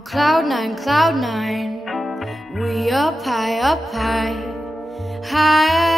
On cloud nine, cloud nine, we up high, up high, high.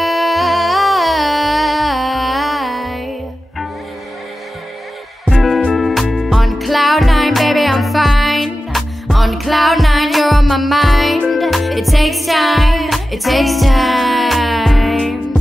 On cloud nine, baby, I'm fine. On cloud nine, you're on my mind. It takes time, it takes time.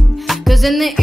Cause in the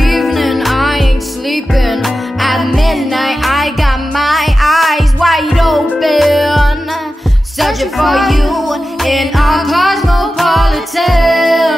Searching for you in our cosmopolitan.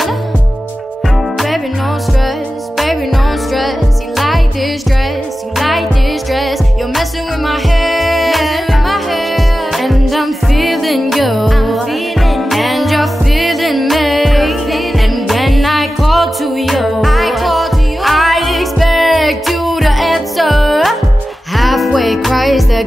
Baby, no stress, baby, no stress. You like this dress, you like this dress. You're messing with my head,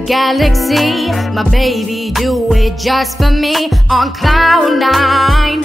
galaxy, my baby do it just for me on cloud nine.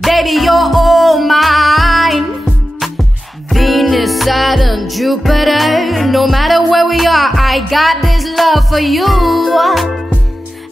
Baby, you're all mine. Venus, Saturn, Jupiter. No matter where we are, I got this love for you.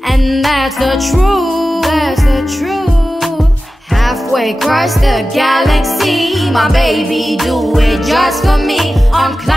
And that's the truth. That's the truth. Halfway across the galaxy, my baby do it just for me on cloud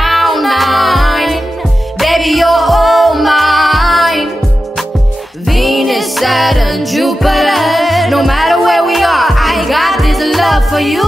Saturn, Jupiter. No matter where we are, I got this love for you.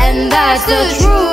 And that's the truth.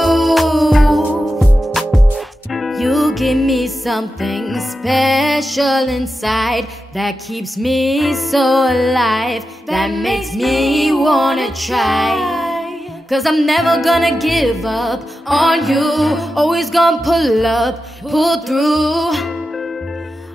You give me something special inside that keeps me so alive, that makes me wanna try. Cause I'm never gonna give up on you, always gonna pull up, pull through.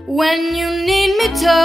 When you need me to,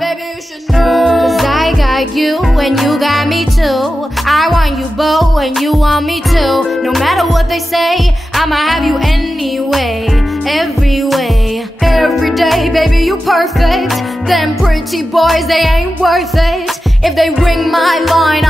baby, you should know. Cause I got you and you got me too. I want you both and you want me too. No matter what they say, I'ma have you anyway, every way, every day, baby, you perfect. Them pretty boys, they ain't worth it. If they ring my line,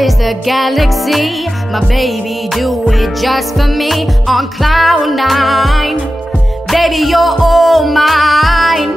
Across the galaxy, my baby do it just for me on cloud nine. Baby, you're all mine.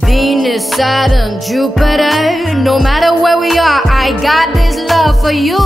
Venus, Saturn, Jupiter. No matter where we are, I got this love for you.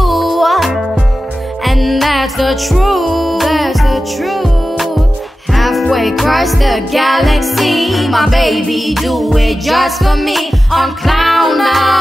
And that's the truth. That's the truth. Halfway across the galaxy, my baby do it just for me on cloud nine.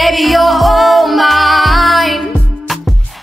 Baby, you're all mine.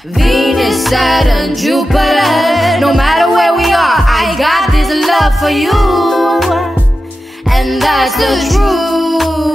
Venus, Saturn, Jupiter. No matter where we are, I got this love for you. And that's the truth.